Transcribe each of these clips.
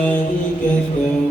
ذلك فهو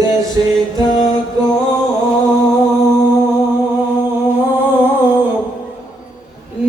দেশে থাকো।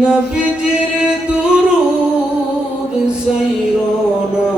নবীজির দুরুদ সাইরো না।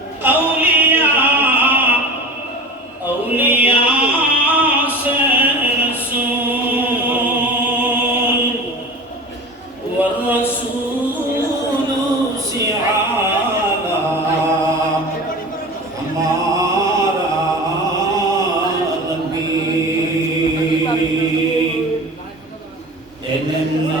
എന്നെന്നാ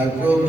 থাকব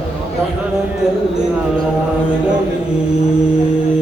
الله الصلاة والسلام عليك يا شافع المجرمين الصلاة والسلام عليك يا رحمة للعالمين